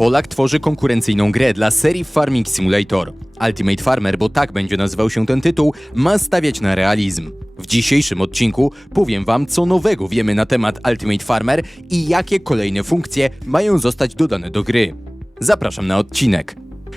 Polak tworzy konkurencyjną grę dla serii Farming Simulator. Ultimate Farmer, bo tak będzie nazywał się ten tytuł, ma stawiać na realizm. W dzisiejszym odcinku powiem Wam, co nowego wiemy na temat Ultimate Farmer i jakie kolejne funkcje mają zostać dodane do gry. Zapraszam na odcinek.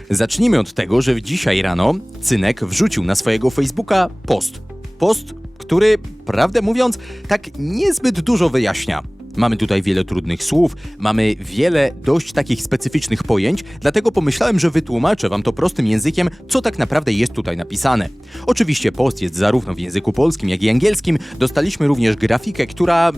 Zacznijmy od tego, że dzisiaj rano Cynek wrzucił na swojego Facebooka post. Post, który, prawdę mówiąc, tak niezbyt dużo wyjaśnia. Mamy tutaj wiele trudnych słów, mamy wiele dość takich specyficznych pojęć, dlatego pomyślałem, że wytłumaczę Wam to prostym językiem, co tak naprawdę jest tutaj napisane. Oczywiście post jest zarówno w języku polskim, jak i angielskim. Dostaliśmy również grafikę, która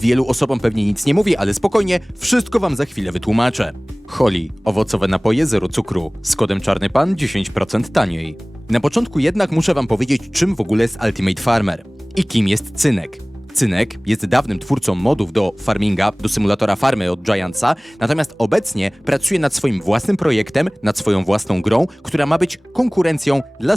wielu osobom pewnie nic nie mówi, ale spokojnie, wszystko Wam za chwilę wytłumaczę. Holi, owocowe napoje zero cukru, z kodem czarny pan 10% taniej. Na początku jednak muszę Wam powiedzieć, czym w ogóle jest Ultimate Farmer i kim jest Cynek. Cynek jest dawnym twórcą modów do farminga, do symulatora farmy od Giantsa, natomiast obecnie pracuje nad swoim własnym projektem, nad swoją własną grą, która ma być konkurencją dla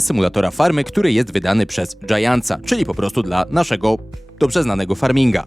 symulatora farmy, który jest wydany przez Giantsa, czyli po prostu dla naszego dobrze znanego farminga.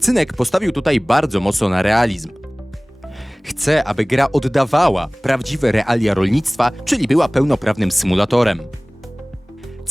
Cynek postawił tutaj bardzo mocno na realizm. Chce, aby gra oddawała prawdziwe realia rolnictwa, czyli była pełnoprawnym symulatorem.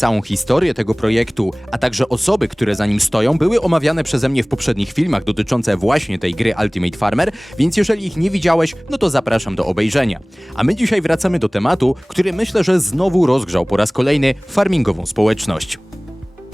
Całą historię tego projektu, a także osoby, które za nim stoją, były omawiane przeze mnie w poprzednich filmach dotyczące właśnie tej gry Ultimate Farmer, więc jeżeli ich nie widziałeś, no to zapraszam do obejrzenia. A my dzisiaj wracamy do tematu, który myślę, że znowu rozgrzał po raz kolejny farmingową społeczność.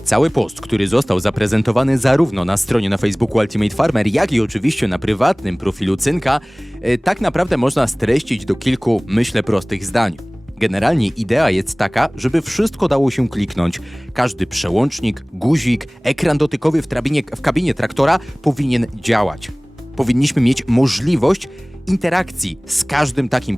Cały post, który został zaprezentowany zarówno na stronie na Facebooku Ultimate Farmer, jak i oczywiście na prywatnym profilu Cynka, e, tak naprawdę można streścić do kilku, myślę, prostych zdań. Generalnie idea jest taka, żeby wszystko dało się kliknąć. Każdy przełącznik, guzik, ekran dotykowy w, trabinie, w kabinie traktora powinien działać. Powinniśmy mieć możliwość interakcji z każdym takim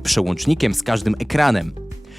przełącznikiem, z każdym ekranem.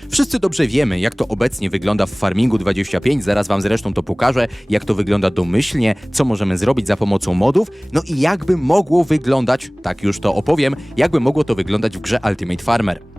Wszyscy dobrze wiemy, jak to obecnie wygląda w Farmingu 25, zaraz Wam zresztą to pokażę, jak to wygląda domyślnie, co możemy zrobić za pomocą modów, no i jakby mogło wyglądać, tak już to opowiem, jakby mogło to wyglądać w grze Ultimate Farmer.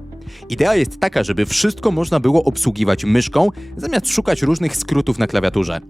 Idea jest taka, żeby wszystko można było obsługiwać myszką, zamiast szukać różnych skrótów na klawiaturze.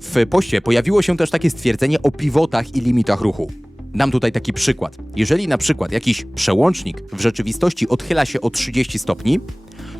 W poście pojawiło się też takie stwierdzenie o pivotach i limitach ruchu. Dam tutaj taki przykład. Jeżeli na przykład jakiś przełącznik w rzeczywistości odchyla się o 30 stopni,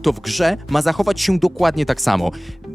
to w grze ma zachować się dokładnie tak samo.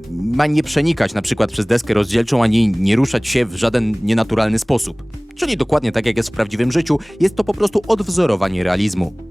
Ma nie przenikać na przykład przez deskę rozdzielczą, ani nie ruszać się w żaden nienaturalny sposób. Czyli dokładnie tak jak jest w prawdziwym życiu, jest to po prostu odwzorowanie realizmu.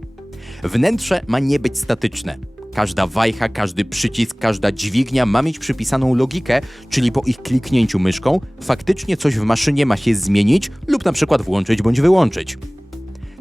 Wnętrze ma nie być statyczne. Każda wajcha, każdy przycisk, każda dźwignia ma mieć przypisaną logikę, czyli po ich kliknięciu myszką faktycznie coś w maszynie ma się zmienić lub na przykład włączyć bądź wyłączyć.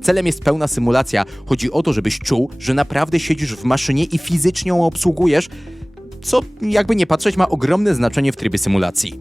Celem jest pełna symulacja. Chodzi o to, żebyś czuł, że naprawdę siedzisz w maszynie i fizycznie ją obsługujesz, co jakby nie patrzeć ma ogromne znaczenie w trybie symulacji.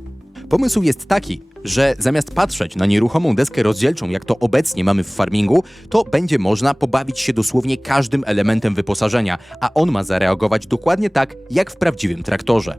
Pomysł jest taki, że zamiast patrzeć na nieruchomą deskę rozdzielczą, jak to obecnie mamy w farmingu, to będzie można pobawić się dosłownie każdym elementem wyposażenia, a on ma zareagować dokładnie tak, jak w prawdziwym traktorze.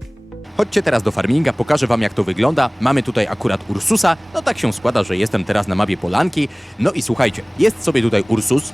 Chodźcie teraz do farminga, pokażę wam jak to wygląda. Mamy tutaj akurat Ursusa, no tak się składa, że jestem teraz na mapie Polanki. No i słuchajcie, jest sobie tutaj Ursus,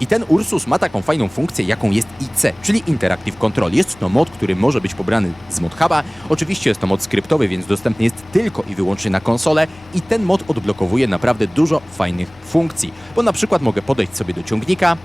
i ten Ursus ma taką fajną funkcję, jaką jest IC, czyli Interactive Control. Jest to mod, który może być pobrany z mod huba. Oczywiście jest to mod skryptowy, więc dostępny jest tylko i wyłącznie na konsolę i ten mod odblokowuje naprawdę dużo fajnych funkcji. Bo na przykład mogę podejść sobie do ciągnika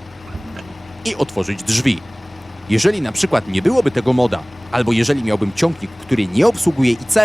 i otworzyć drzwi. Jeżeli na przykład nie byłoby tego moda, albo jeżeli miałbym ciągnik, który nie obsługuje IC,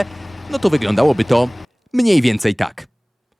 no to wyglądałoby to mniej więcej tak.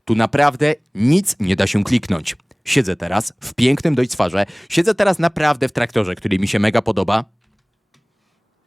Tu naprawdę nic nie da się kliknąć. Siedzę teraz w pięknym Deutzfarze, siedzę teraz naprawdę w traktorze, który mi się mega podoba.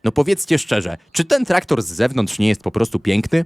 No powiedzcie szczerze, czy ten traktor z zewnątrz nie jest po prostu piękny?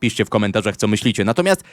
Piszcie w komentarzach, co myślicie. Natomiast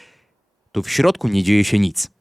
tu w środku nie dzieje się nic.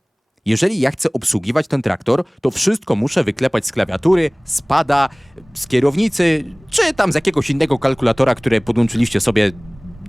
Jeżeli ja chcę obsługiwać ten traktor, to wszystko muszę wyklepać z klawiatury, z pada, z kierownicy, czy tam z jakiegoś innego kalkulatora, które podłączyliście sobie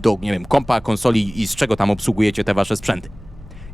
do, nie wiem, kompa, konsoli i z czego tam obsługujecie te wasze sprzęty.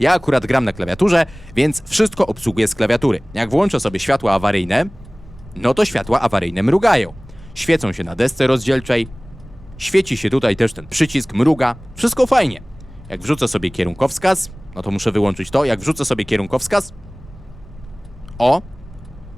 Ja akurat gram na klawiaturze, więc wszystko obsługuję z klawiatury. Jak włączę sobie światła awaryjne, no to światła awaryjne mrugają. Świecą się na desce rozdzielczej, świeci się tutaj też ten przycisk, mruga, wszystko fajnie. Jak wrzucę sobie kierunkowskaz, no to muszę wyłączyć to, jak wrzucę sobie kierunkowskaz, o,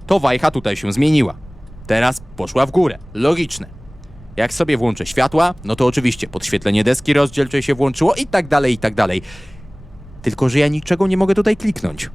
to wajcha tutaj się zmieniła. Teraz poszła w górę, logiczne. Jak sobie włączę światła, no to oczywiście podświetlenie deski rozdzielczej się włączyło i tak dalej, i tak dalej. Tylko, że ja niczego nie mogę tutaj kliknąć.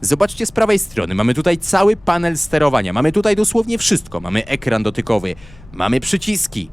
Zobaczcie z prawej strony, mamy tutaj cały panel sterowania, mamy tutaj dosłownie wszystko. Mamy ekran dotykowy, mamy przyciski,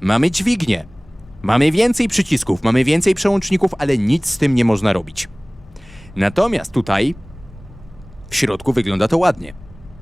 mamy dźwignię, mamy więcej przycisków, mamy więcej przełączników, ale nic z tym nie można robić. Natomiast tutaj w środku wygląda to ładnie.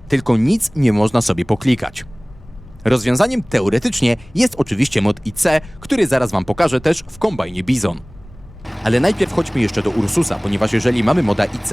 Tylko nic nie można sobie poklikać. Rozwiązaniem teoretycznie jest oczywiście mod IC, który zaraz Wam pokażę też w kombajnie Bizon. Ale najpierw chodźmy jeszcze do Ursusa, ponieważ jeżeli mamy moda IC,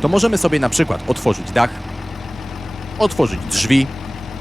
to możemy sobie na przykład otworzyć dach, otworzyć drzwi.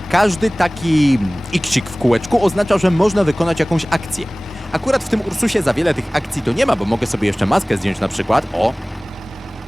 Każdy taki iksik w kółeczku oznacza, że można wykonać jakąś akcję. Akurat w tym Ursusie za wiele tych akcji to nie ma, bo mogę sobie jeszcze maskę zdjąć na przykład. O!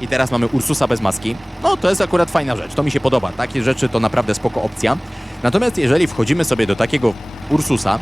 I teraz mamy Ursusa bez maski. No to jest akurat fajna rzecz, to mi się podoba. Takie rzeczy to naprawdę spoko opcja. Natomiast jeżeli wchodzimy sobie do takiego Ursusa,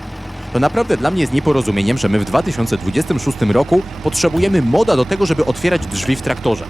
to naprawdę dla mnie jest nieporozumieniem, że my w 2026 roku potrzebujemy moda do tego, żeby otwierać drzwi w traktorze.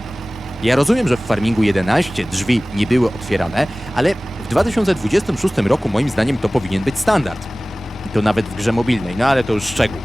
Ja rozumiem, że w Farmingu 11 drzwi nie były otwierane, ale w 2026 roku moim zdaniem to powinien być standard. I to nawet w grze mobilnej, no ale to już szczegół.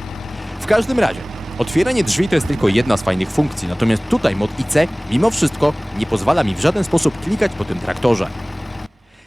W każdym razie, otwieranie drzwi to jest tylko jedna z fajnych funkcji, natomiast tutaj mod IC mimo wszystko nie pozwala mi w żaden sposób klikać po tym traktorze.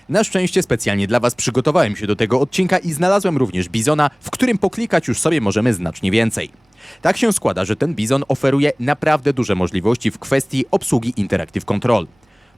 Na szczęście specjalnie dla Was przygotowałem się do tego odcinka i znalazłem również Bizona, w którym poklikać już sobie możemy znacznie więcej. Tak się składa, że ten Bizon oferuje naprawdę duże możliwości w kwestii obsługi Interactive Control.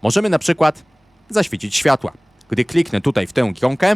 Możemy na przykład zaświecić światła. Gdy kliknę tutaj w tę ikonkę,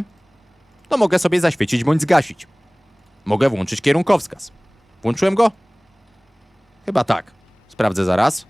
to mogę sobie zaświecić bądź zgasić. Mogę włączyć kierunkowskaz. Włączyłem go? Chyba tak. Sprawdzę zaraz.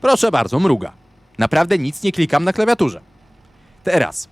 Proszę bardzo, mruga. Naprawdę nic nie klikam na klawiaturze. Teraz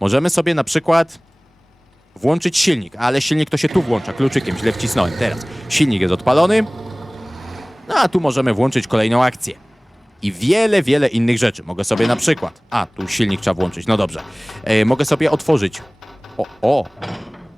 możemy sobie na przykład włączyć silnik, ale silnik to się tu włącza kluczykiem, źle wcisnąłem. Teraz silnik jest odpalony, no a tu możemy włączyć kolejną akcję. I wiele, wiele innych rzeczy. Mogę sobie na przykład. A, tu silnik trzeba włączyć, no dobrze. E, mogę sobie otworzyć. O, o.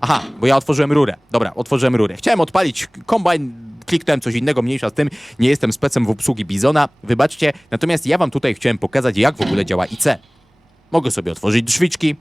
Aha, bo ja otworzyłem rurę. Dobra, otworzyłem rurę. Chciałem odpalić kombajn, kliknąłem coś innego, mniejsza z tym. Nie jestem specem w obsługi Bizona, wybaczcie. Natomiast ja wam tutaj chciałem pokazać, jak w ogóle działa IC. Mogę sobie otworzyć drzwiczki.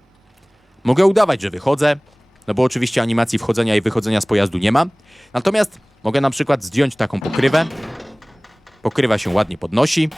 Mogę udawać, że wychodzę. No bo oczywiście animacji wchodzenia i wychodzenia z pojazdu nie ma. Natomiast mogę na przykład zdjąć taką pokrywę. Pokrywa się ładnie podnosi.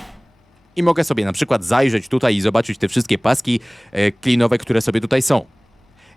I mogę sobie na przykład zajrzeć tutaj i zobaczyć te wszystkie paski e, klinowe, które sobie tutaj są.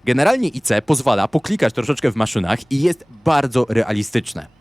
Generalnie IC pozwala poklikać troszeczkę w maszynach i jest bardzo realistyczne.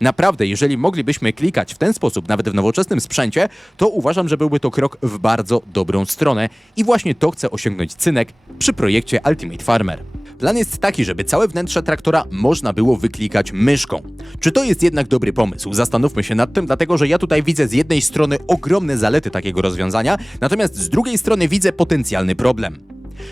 Naprawdę, jeżeli moglibyśmy klikać w ten sposób, nawet w nowoczesnym sprzęcie, to uważam, że byłby to krok w bardzo dobrą stronę i właśnie to chce osiągnąć Cynek przy projekcie Ultimate Farmer. Plan jest taki, żeby całe wnętrze traktora można było wyklikać myszką. Czy to jest jednak dobry pomysł? Zastanówmy się nad tym, dlatego że ja tutaj widzę z jednej strony ogromne zalety takiego rozwiązania, natomiast z drugiej strony widzę potencjalny problem.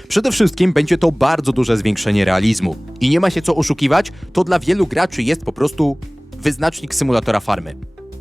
Przede wszystkim będzie to bardzo duże zwiększenie realizmu. I nie ma się co oszukiwać, to dla wielu graczy jest po prostu wyznacznik symulatora farmy.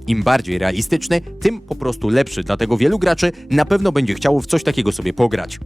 Im bardziej realistyczny, tym po prostu lepszy, dlatego wielu graczy na pewno będzie chciało w coś takiego sobie pograć.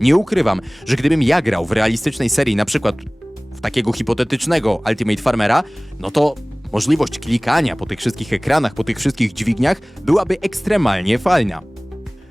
Nie ukrywam, że gdybym ja grał w realistycznej serii, na przykład w takiego hipotetycznego Ultimate Farmera, no to możliwość klikania po tych wszystkich ekranach, po tych wszystkich dźwigniach byłaby ekstremalnie fajna.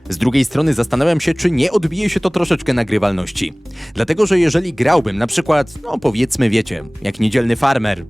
Z drugiej strony zastanawiam się, czy nie odbije się to troszeczkę nagrywalności. Dlatego, że jeżeli grałbym na przykład, no powiedzmy wiecie, jak niedzielny farmer,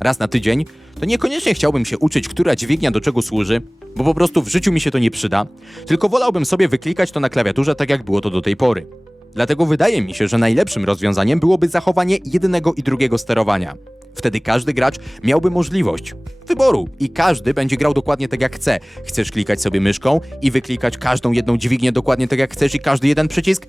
raz na tydzień, to niekoniecznie chciałbym się uczyć, która dźwignia do czego służy, bo po prostu w życiu mi się to nie przyda, tylko wolałbym sobie wyklikać to na klawiaturze tak jak było to do tej pory. Dlatego wydaje mi się, że najlepszym rozwiązaniem byłoby zachowanie jednego i drugiego sterowania. Wtedy każdy gracz miałby możliwość wyboru i każdy będzie grał dokładnie tak jak chce. Chcesz klikać sobie myszką i wyklikać każdą jedną dźwignię dokładnie tak jak chcesz i każdy jeden przycisk?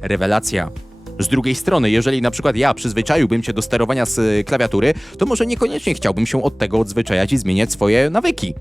Rewelacja. Z drugiej strony, jeżeli na przykład ja przyzwyczaiłbym się do sterowania z y, klawiatury, to może niekoniecznie chciałbym się od tego odzwyczajać i zmieniać swoje nawyki.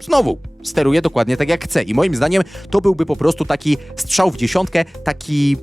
Znowu, steruję dokładnie tak jak chcę i moim zdaniem to byłby po prostu taki strzał w dziesiątkę, taki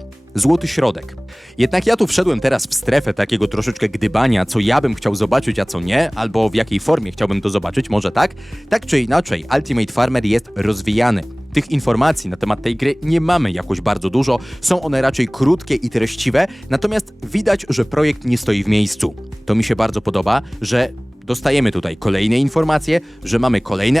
złoty środek. Jednak ja tu wszedłem teraz w strefę takiego troszeczkę gdybania, co ja bym chciał zobaczyć, a co nie, albo w jakiej formie chciałbym to zobaczyć, może tak? Tak czy inaczej, Ultimate Farmer jest rozwijany. Tych informacji na temat tej gry nie mamy jakoś bardzo dużo, są one raczej krótkie i treściwe, natomiast widać, że projekt nie stoi w miejscu. To mi się bardzo podoba, że dostajemy tutaj kolejne informacje, że mamy kolejne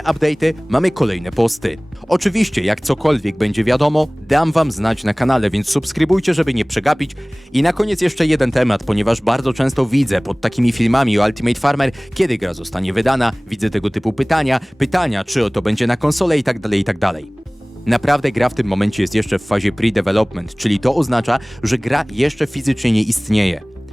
update'y, mamy kolejne posty. Oczywiście, jak cokolwiek będzie wiadomo, dam wam znać na kanale, więc subskrybujcie, żeby nie przegapić. I na koniec jeszcze jeden temat, ponieważ bardzo często widzę pod takimi filmami o Ultimate Farmer, kiedy gra zostanie wydana, widzę tego typu pytania, pytania, czy to będzie na konsolę i tak dalej, i tak dalej. Naprawdę gra w tym momencie jest jeszcze w fazie pre-development, czyli to oznacza, że gra jeszcze fizycznie nie istnieje.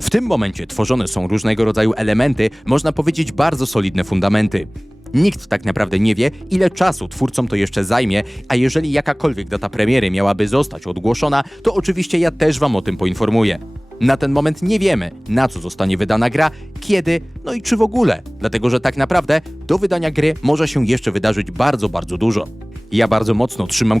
W tym momencie tworzone są różnego rodzaju elementy, można powiedzieć bardzo solidne fundamenty. Nikt tak naprawdę nie wie, ile czasu twórcom to jeszcze zajmie, a jeżeli jakakolwiek data premiery miałaby zostać ogłoszona, to oczywiście ja też Wam o tym poinformuję. Na ten moment nie wiemy, na co zostanie wydana gra, kiedy, no i czy w ogóle, dlatego że tak naprawdę do wydania gry może się jeszcze wydarzyć bardzo, bardzo dużo. Ja bardzo mocno trzymam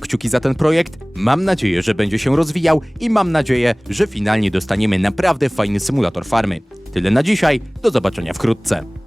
kciuki za ten projekt, mam nadzieję, że będzie się rozwijał i mam nadzieję, że finalnie dostaniemy naprawdę fajny symulator farmy. Tyle na dzisiaj, do zobaczenia wkrótce.